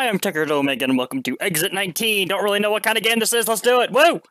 Hi, I'm Tucker Omega, and welcome to Exit 19. Don't really know what kind of game this is. Let's do it. Woo!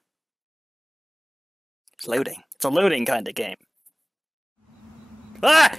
It's loading. It's a loading kind of game. Ah!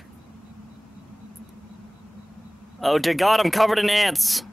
Oh dear God, I'm covered in ants.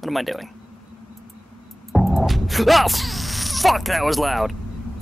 What am I doing? Oh, fuck, that was loud.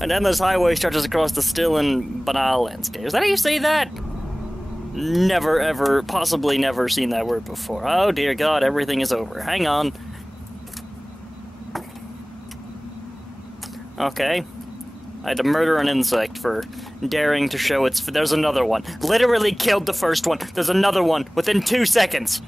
And then this highway stretches across the still and banal landscape. Is that how you say that? Never, ever, possibly never seen that word before. Oh dear God, everything is over. Hang on. Okay. I had to murder an insect for daring to show its. There's another one. Literally killed the first one. There's another one within two seconds.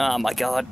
Oh my god.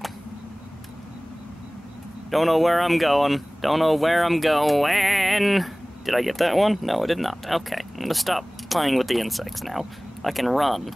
Don't know where I'm going. Don't know where I'm going. Did I get that one? No, I did not. Okay, I'm gonna stop playing with the insects now. I can run.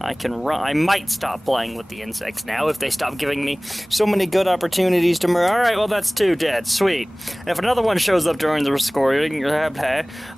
I can run. I might stop playing with the insects now if they stop giving me so many good opportunities to murder. Alright, well, that's two dead. Sweet. And if another one shows up during the recording, I'm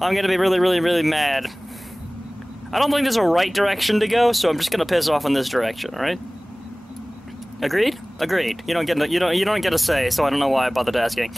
gonna be really, really, really mad. I don't think there's a right direction to go, so I'm just gonna piss off in this direction, alright? Agreed? Agreed. You don't get you don't you don't get a say, so I don't know why I bothered asking.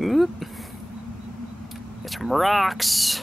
Oop. Some rocks.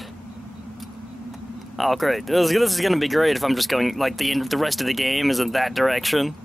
Oh, great. This, this is gonna be great if I'm just going, like, the, the rest of the game is in that direction.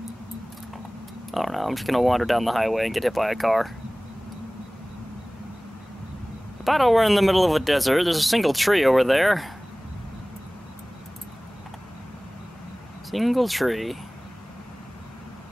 I don't know, I'm just gonna wander down the highway and get hit by a car. About we're in the middle of a desert. There's a single tree over there. Single tree.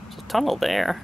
There's a tunnel there.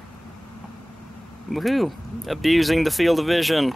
Woohoo! Abusing the field of vision.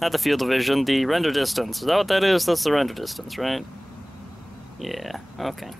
Not the field of vision, the render distance. Is that what that is? That's the render distance, right? Yeah, okay.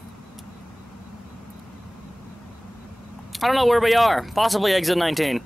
I don't know where we are. Possibly exit 19.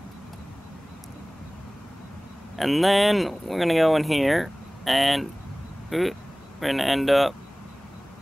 And then we're gonna go in here and we're gonna end up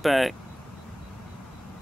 back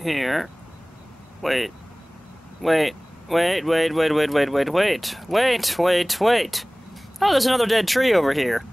here. Wait. Wait. Wait, wait, wait, wait, wait, wait, wait. Wait, wait, wait. Oh, there's another dead tree over here.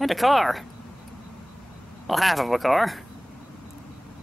And a car. Well, half of a car.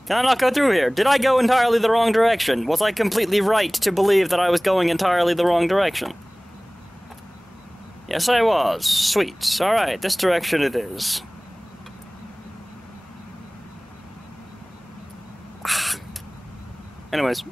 Can I not go through here? Did I go entirely the wrong direction? Was I completely right to believe that I was going entirely the wrong direction? Yes, I was. Sweet. Alright, this direction it is. Anyways,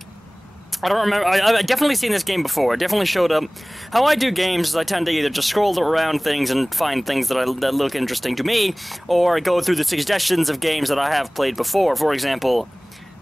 I don't remember. I, I definitely seen this game before. It definitely showed up. How I do games is I tend to either just scroll around things and find things that I, that look interesting to me, or go through the suggestions of games that I have played before. For example,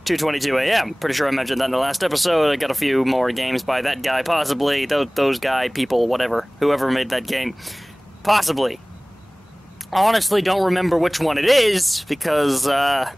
2:22 a.m. Pretty sure I mentioned that in the last episode. I got a few more games by that guy, possibly those, those guy people, whatever, whoever made that game, possibly. Honestly, don't remember which one it is because, uh,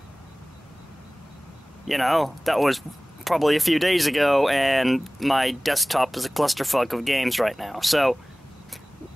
you know, that was probably a few days ago, and my desktop is a clusterfuck of games right now. So,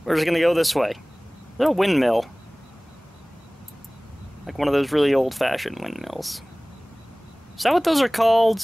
we're just gonna go this way. A windmill? Like one of those really old-fashioned windmills. Is that what those are called?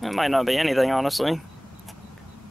It might not be anything, honestly.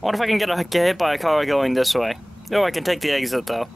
What if I can get, a, get hit by a car going this way? Oh, I can take the exit, though.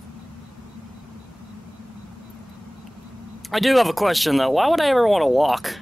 I do have a question, though. Why would I ever want to walk?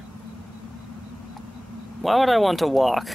Why would I want to walk?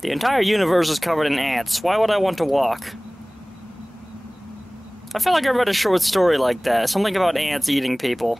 The entire universe is covered in ants. Why would I want to walk? I feel like I read a short story like that. Something about ants eating people.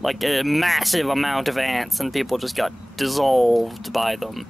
Like a massive amount of ants and people just got dissolved by them.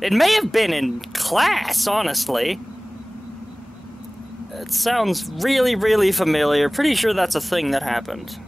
It may have been in class, honestly. It sounds really, really familiar. Pretty sure that's a thing that happened.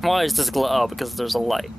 Why is this glow? Oh, because there's a light.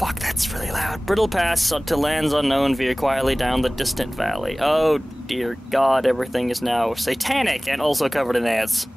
Fuck, that's really loud. Brittle pass to lands unknown veer quietly down the distant valley. Oh dear god, everything is now satanic and also covered in ants.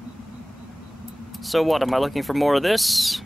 So what, am I looking for more of this?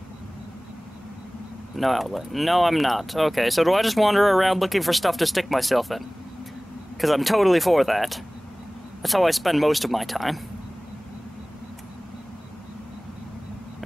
No outlet. No, I'm not. Okay, so do I just wander around looking for stuff to stick myself in? Because I'm totally for that. That's how I spend most of my time.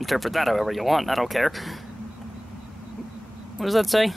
Interpret that however you want, I don't care. What does that say?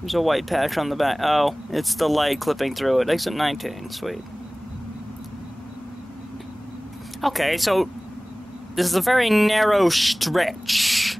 There's a white patch on the back. Oh, it's the light clipping through it. Exit 19. Sweet. Okay, so this is a very narrow stretch.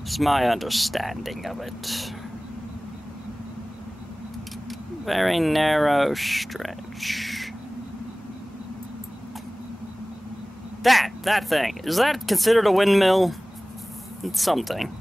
It's my understanding of it. Very narrow stretch. That, that thing, is that considered a windmill? It's something.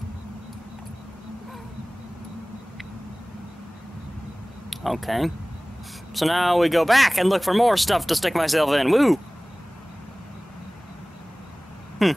Okay. So now we go back and look for more stuff to stick myself in. Woo! Hmm.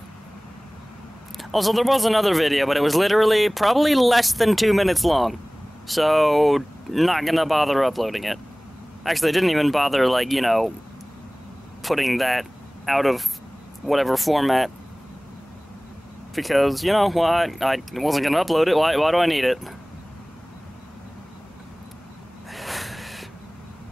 Also, there was another video, but it was literally probably less than two minutes long. So, not gonna bother uploading it. Actually, I didn't even bother, like, you know, putting that out of whatever format. Because, you know, why I, wasn't gonna upload it. Why, why do I need it?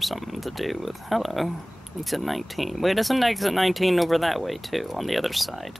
Something to do with. Hello. Exit 19. Wait, isn't exit 19 over that way, too, on the other side?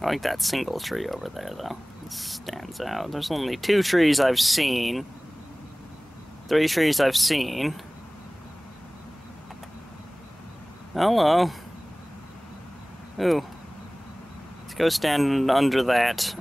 I like that single tree over there, though. It stands out. There's only two trees I've seen. Three trees I've seen. Hello. Ooh. Let's go stand under that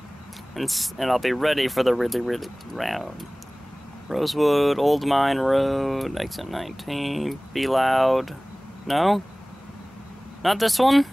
and, and I'll be ready for the really, really round. Rosewood, Old Mine Road, exit 19, Be Loud. No? Not this one?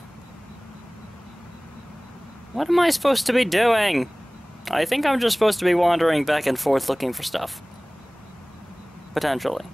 What am I supposed to be doing? I think I'm just supposed to be wandering back and forth looking for stuff. Potentially.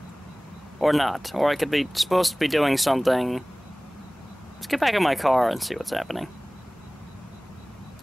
Or not. Or I could be supposed to be doing something. Let's get back in my car and see what's happening.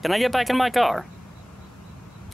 Can I get back in my car?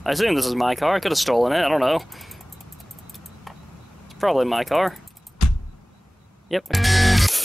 I assume this is my car. I could have stolen it. I don't know. It's probably my car. Yep.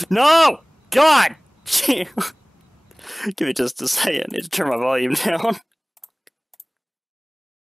No! God! Give me just a second. I need to turn my volume down.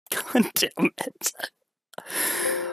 God damn it.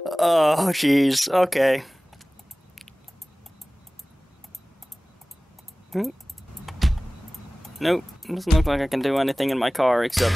Oh, jeez. Okay. Nope. Doesn't look like I can do anything in my car except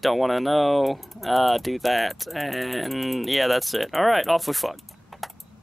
don't want to know, uh, do that, and yeah, that's it. Alright, off we fuck.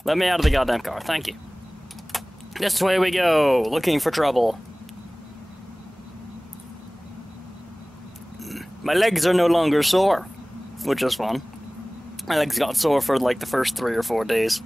Let me out of the goddamn car, thank you. This way we go, looking for trouble. My legs are no longer sore, which is fun. My legs got sore for like the first three or four days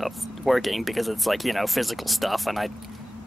of working because it's like, you know, physical stuff, and I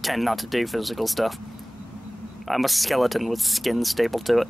tend not to do physical stuff. I'm a skeleton with skin stapled to it.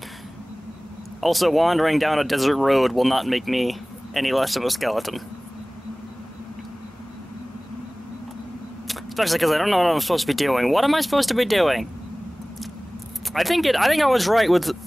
Also, wandering down a desert road will not make me any less of a skeleton. Especially because I don't know what I'm supposed to be doing. What am I supposed to be doing? I think it. I think I was right with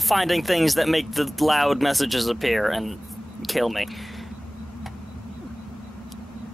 finding things that make the loud messages appear and kill me.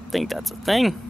I think that's a thing.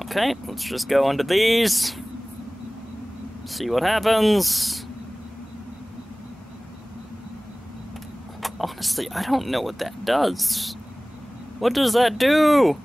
Okay, let's just go under these. See what happens. Honestly, I don't know what that does. What does that do?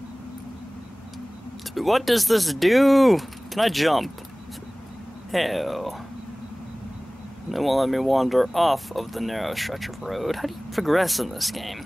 What does this do? Can I jump? Hell. It won't let me wander off of the narrow stretch of road. How do you progress in this game?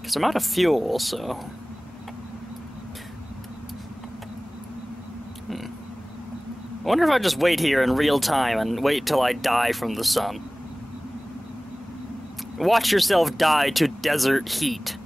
Because I'm out of fuel, so... Hmm. I wonder if I just wait here in real time and wait till I die from the sun. Watch yourself die to desert heat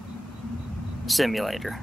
simulator.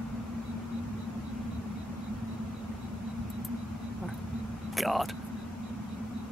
God.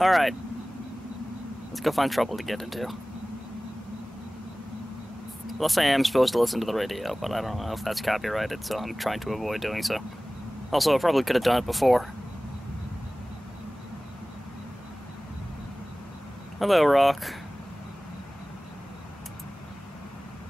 Alright. Let's go find trouble to get into. Unless I am supposed to listen to the radio, but I don't know if that's copyrighted, so I'm trying to avoid doing so. Also, I probably could have done it before. Hello, Rock.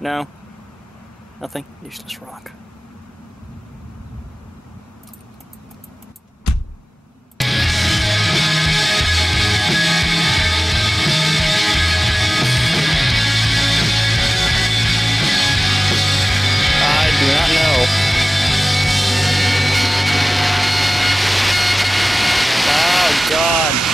No. Nothing. Useless rock.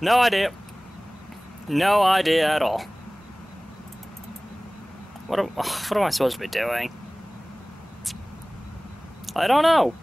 No idea. No idea at all. What am, what am I supposed to be doing? I don't know.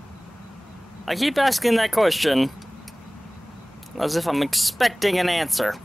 I keep asking that question as if I'm expecting an answer.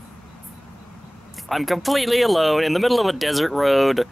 I'm completely alone in the middle of a desert road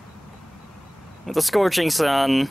with a scorching sun.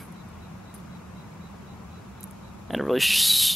And really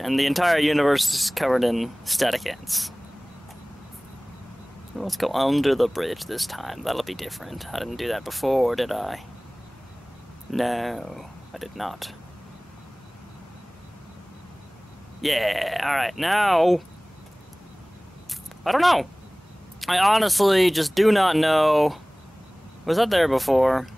and the entire universe is covered in static ants. Let's go under the bridge this time. That'll be different. I didn't do that before, did I? No, I did not. Yeah, alright, now... I don't know. I honestly just do not know. Was that there before?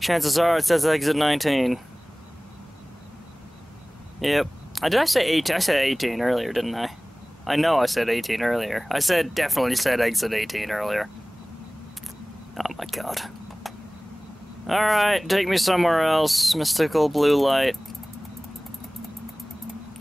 Chances are it says exit 19. Yep. Uh, did I say 18? I said 18 earlier, didn't I? I know I said 18 earlier. I said definitely said exit 18 earlier. Oh my god. Alright, take me somewhere else, mystical blue light.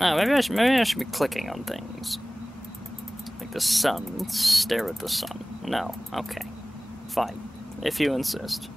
Oh, maybe I should maybe I should be clicking on things. Like the sun. Stare at the sun. No. Okay. Fine. If you insist.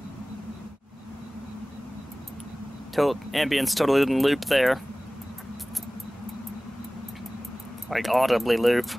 To ambience totally didn't loop there. Like audibly loop.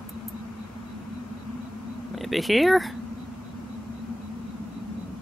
Maybe here?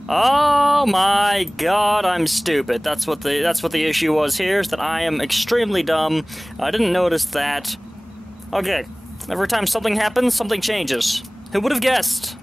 Oh my god, I'm stupid. That's what the that's what the issue was here, is that I am extremely dumb. I didn't notice that. Okay. Every time something happens, something changes. Who would have guessed?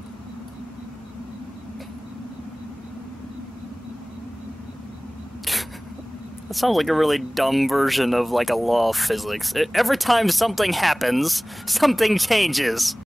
Sounds like a really dumb version of like a law of physics. Every time something happens, something changes.